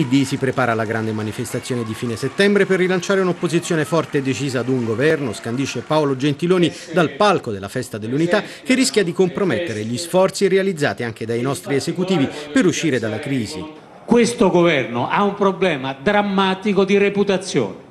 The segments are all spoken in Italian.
PD si prepara alla grande manifestazione di fine settembre per rilanciare un'opposizione forte e decisa ad un governo, scandisce Paolo Gentiloni dal palco della Festa dell'Unità, che rischia di compromettere gli sforzi realizzati anche dai nostri esecutivi per uscire dalla crisi. Questo governo ha un problema drammatico di reputazione.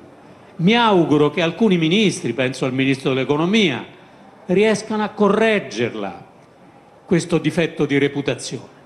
Mi auguro che alcuni ministri, penso al ministro dell'economia, riescano a correggerla questo difetto di reputazione.